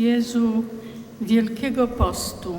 Jezu Wielkiego Postu,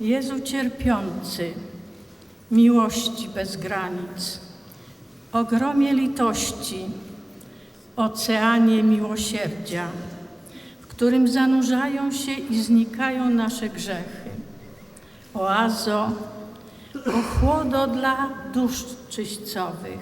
Jezu cierpiący, miłości bez granic, ogromie litości, oceanie miłosierdzia, w którym zanurzają się i znikają nasze grzechy. Oazo, ochłodo dla dusz czyścowych,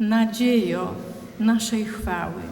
nadziejo naszej chwały.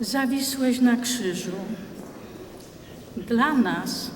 Zawisłeś na krzyżu. Dla nas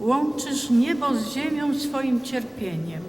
łączysz niebo z ziemią swoim cierpieniem.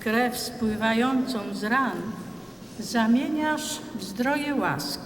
Krew spływającą z ran zamieniasz w zdroje łask.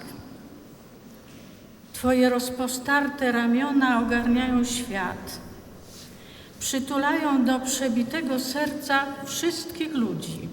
Twoje rozpostarte ramiona ogarniają świat, przytulają do przebitego serca wszystkich ludzi,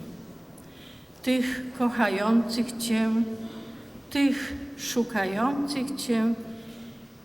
tych kochających Cię, tych szukających Cię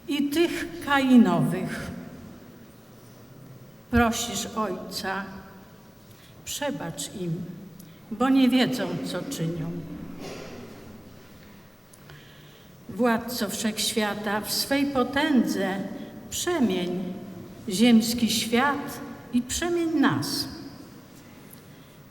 i tych kainowych. Prosisz Ojca, przebacz im, bo nie wiedzą, co czynią. Władco Wszechświata, w swej potędze przemień ziemski świat i przemień nas.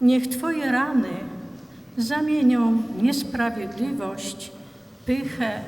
Niech Twoje rany zamienią niesprawiedliwość, pychę,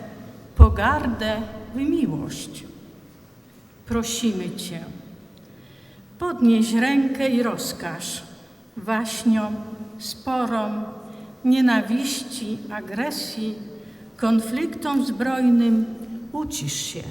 pogardę w miłość. Prosimy Cię, podnieś rękę i rozkaż waśniom, sporom, nienawiści, agresji, konfliktom zbrojnym ucisz się.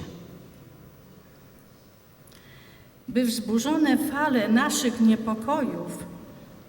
By wzburzone fale naszych niepokojów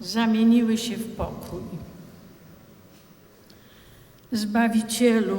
zamieniły się w pokój. Zbawicielu,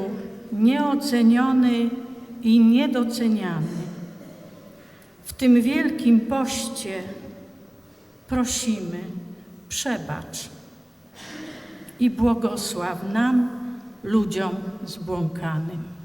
nieoceniony i niedoceniany, w tym wielkim poście prosimy, przebacz i błogosław nam, ludziom zbłąkanym.